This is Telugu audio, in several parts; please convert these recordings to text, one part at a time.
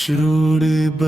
शृडिबरमन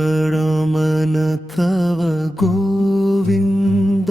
तव गोविन्द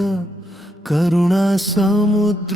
करुणा समुदृढश्रीनिवास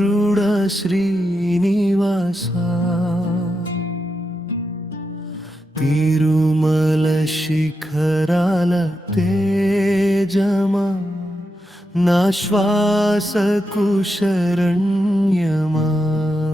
तिरुमलशिखरालते जमा नाश्वासकुशरण्यमा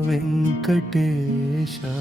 वेङ्कटेशा।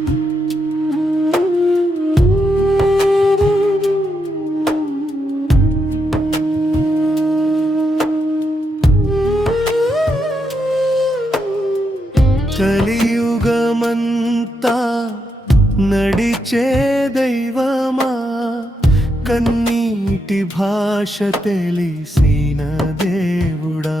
తెలిసిన దేవుడా.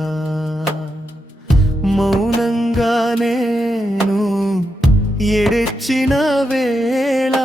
మౌనంగా నేను ఎడెచ్చిన వేళ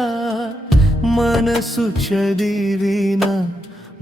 మనసు చదివిన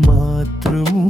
మాతృమూర్తివా.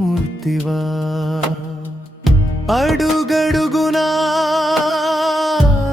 అడుగడుగునా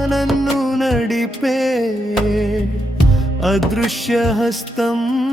నన్ను నడిపే అదృశ్య హస్తం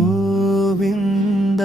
గోవింద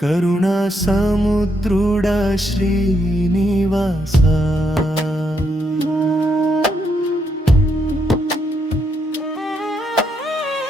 కరుణా సముద్రుడ శ్రీనివాస.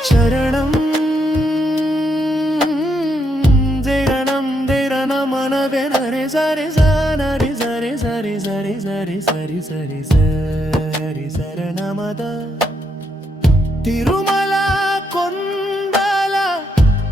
చరణం జగనం దిరన మనవే నరే సరి సరి సరి సరి సరి సరి సరి సరి సరి శరణమద. తిరుమల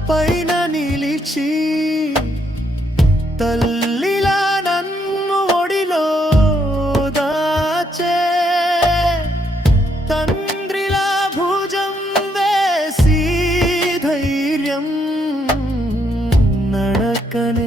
పైన నిలిచి తల్లిలా నన్ను ఒడిలో దాచే తండ్రిలా భుజం వేసి ధైర్యం నడకనే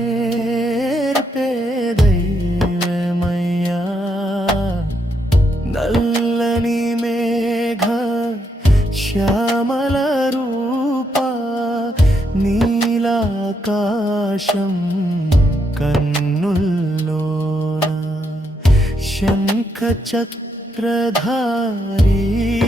చక్రధారి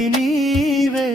నీవే.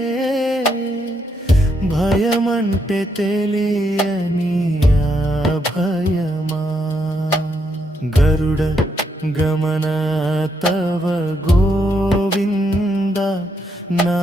భయమంటే తెలియని భయమా గరుడ గమన తవ గోవింద నా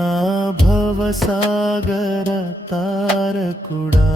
భవసాగర తారకుడా.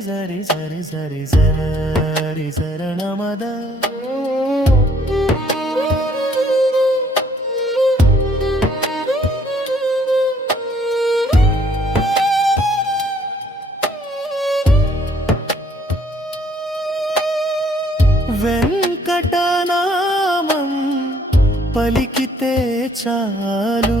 చాలు.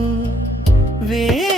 వే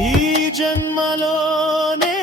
ఈ జన్మలోనే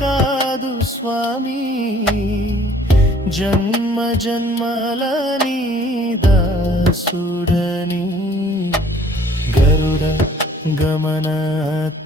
కాదు స్వామి. జన్మ జన్మలని దాసుడని. గరుడ గమన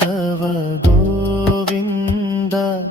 తవ గోవింద.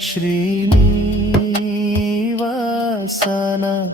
శ్రీనివాసన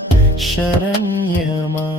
శరణ్యమా.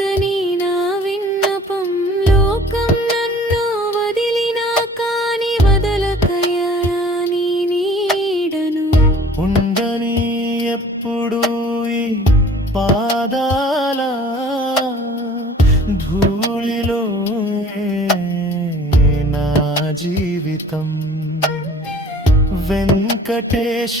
వెంకటేశ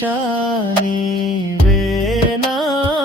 నీవేనా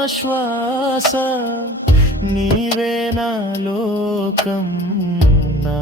శ్వాస నీవేనా లోకం నా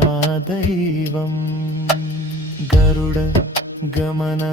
దైవం. గరుడ గమన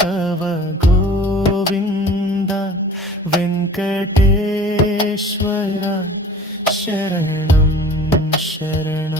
తవ గోవింద వెంకటేశ్వర శరణం శరణ.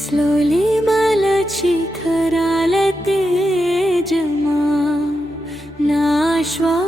स्लोली मलचिखरालतेजमा नाश्वासकुशरण्यमा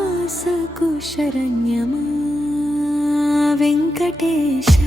वेङ्कटेश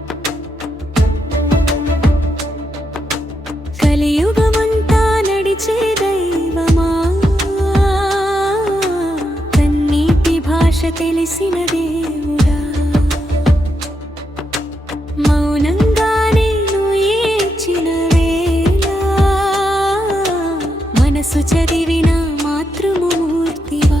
మనసు చదివిన మాతృమూర్తివా?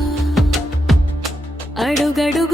అడుగడుగు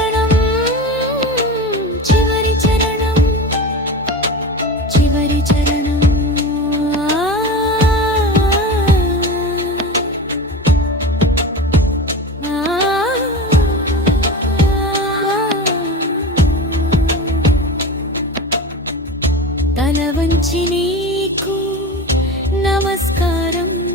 నమస్కారం.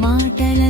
మాటల